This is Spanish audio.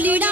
soledad.